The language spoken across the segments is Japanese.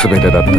全てだったよ。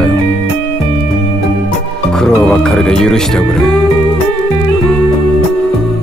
苦労ばっかりで許しておくれ。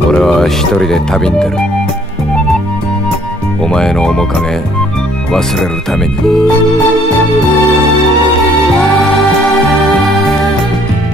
俺は一人で旅に出る。お前の面影忘れるために。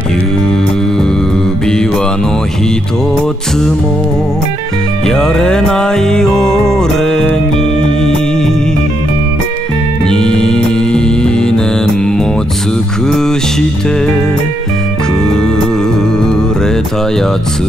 指輪の一つもやれない俺に。尽くしてくれたやつ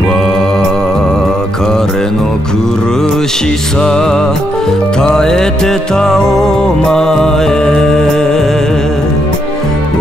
別れの苦しさ耐えてたお前。分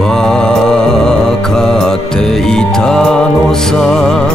かっていたのさ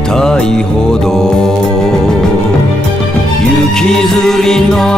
痛いほど。雪吊りの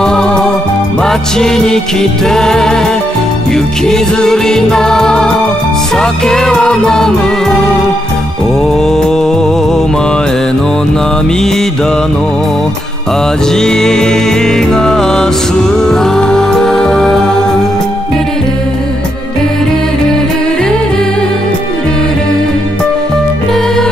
街に来て雪吊りの酒を飲む。お前の涙の味がする。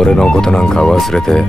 俺のことなんか忘れて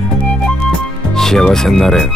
幸せになれ。よ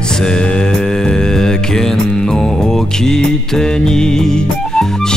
世間の掟に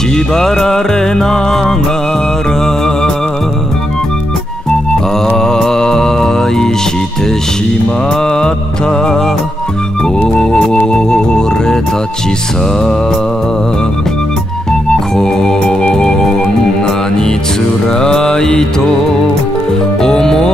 縛られながら愛してしまった俺たちさ。いと思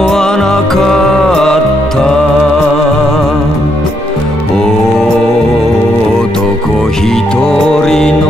わなかった。男一人の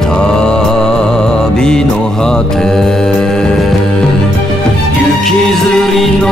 旅の果て。雪吊りの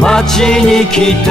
街に来て。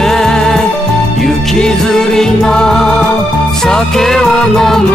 雪吊りの酒を飲む。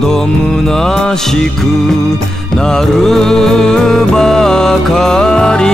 ど虚しくなるばかり。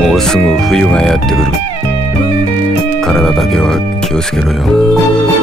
もうすぐ冬がやってくる。体だけは気をつけろよ。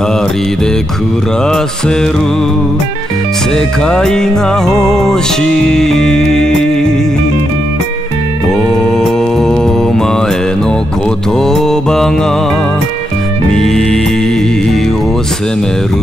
人で暮らせる世界が欲しい。お前の言葉が身を責める。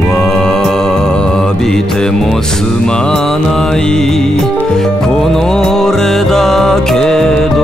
詫びてもすまない。この俺だけど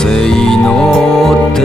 せ祈って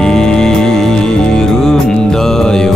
いるんだよ。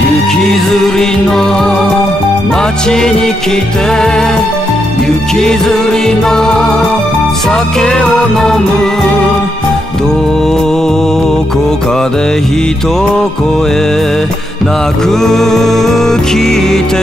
雪吊りの街に来て雪吊りの酒を飲む。どこかで一声泣く来て